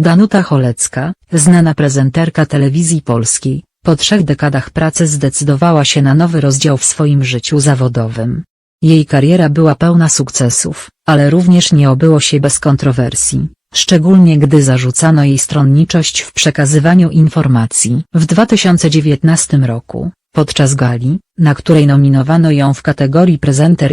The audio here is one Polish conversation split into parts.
Danuta Cholecka, znana prezenterka telewizji polskiej, po trzech dekadach pracy zdecydowała się na nowy rozdział w swoim życiu zawodowym. Jej kariera była pełna sukcesów, ale również nie obyło się bez kontrowersji, szczególnie gdy zarzucano jej stronniczość w przekazywaniu informacji. W 2019 roku, podczas gali, na której nominowano ją w kategorii prezenter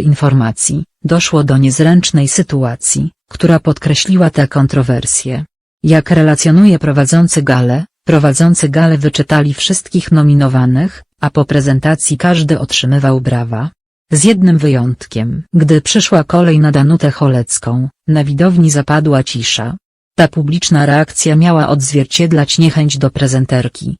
informacji, doszło do niezręcznej sytuacji, która podkreśliła te kontrowersje. Jak relacjonuje prowadzący galę, prowadzący galę wyczytali wszystkich nominowanych, a po prezentacji każdy otrzymywał brawa. Z jednym wyjątkiem. Gdy przyszła kolej na Danutę Cholecką, na widowni zapadła cisza. Ta publiczna reakcja miała odzwierciedlać niechęć do prezenterki,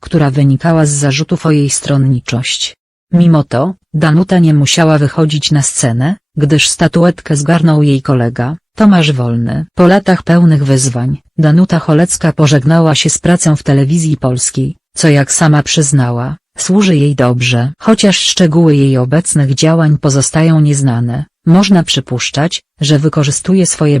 która wynikała z zarzutów o jej stronniczość. Mimo to, Danuta nie musiała wychodzić na scenę, gdyż statuetkę zgarnął jej kolega, Tomasz Wolny. Po latach pełnych wyzwań, Danuta Cholecka pożegnała się z pracą w telewizji polskiej, co jak sama przyznała, służy jej dobrze. Chociaż szczegóły jej obecnych działań pozostają nieznane, można przypuszczać, że wykorzystuje swoje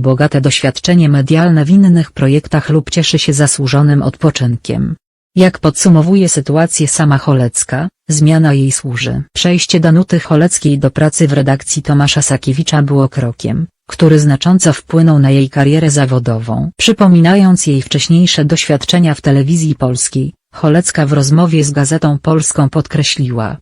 bogate doświadczenie medialne w innych projektach lub cieszy się zasłużonym odpoczynkiem. Jak podsumowuje sytuację sama Cholecka, zmiana jej służy. Przejście Danuty Choleckiej do pracy w redakcji Tomasza Sakiewicza było krokiem, który znacząco wpłynął na jej karierę zawodową. Przypominając jej wcześniejsze doświadczenia w telewizji polskiej, Cholecka w rozmowie z Gazetą Polską podkreśliła,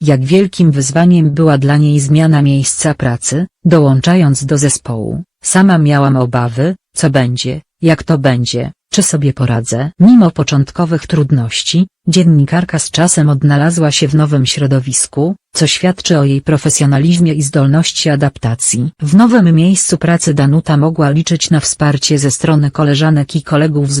jak wielkim wyzwaniem była dla niej zmiana miejsca pracy, dołączając do zespołu. Sama miałam obawy, co będzie, jak to będzie, czy sobie poradzę. Mimo początkowych trudności, dziennikarka z czasem odnalazła się w nowym środowisku, co świadczy o jej profesjonalizmie i zdolności adaptacji. W nowym miejscu pracy Danuta mogła liczyć na wsparcie ze strony koleżanek i kolegów z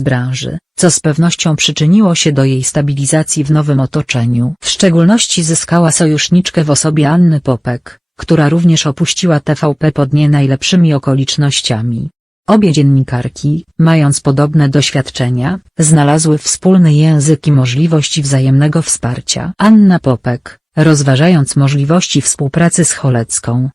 branży, co z pewnością przyczyniło się do jej stabilizacji w nowym otoczeniu. W szczególności zyskała sojuszniczkę w osobie Anny Popek, która również opuściła TVP pod nie najlepszymi okolicznościami. Obie dziennikarki, mając podobne doświadczenia, znalazły wspólny język i możliwości wzajemnego wsparcia. Anna Popek, rozważając możliwości współpracy z Cholecką,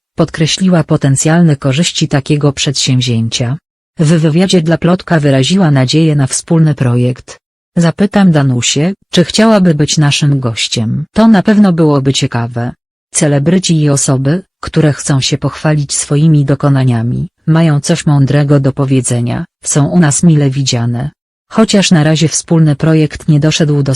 podkreśliła potencjalne korzyści takiego przedsięwzięcia. W wywiadzie dla Plotka wyraziła nadzieję na wspólny projekt. Zapytam Danusię, czy chciałaby być naszym gościem. To na pewno byłoby ciekawe. Celebryci i osoby, które chcą się pochwalić swoimi dokonaniami, mają coś mądrego do powiedzenia, są u nas mile widziane. Chociaż na razie wspólny projekt nie doszedł do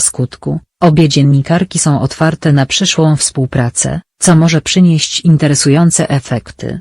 skutku, obie dziennikarki są otwarte na przyszłą współpracę, co może przynieść interesujące efekty.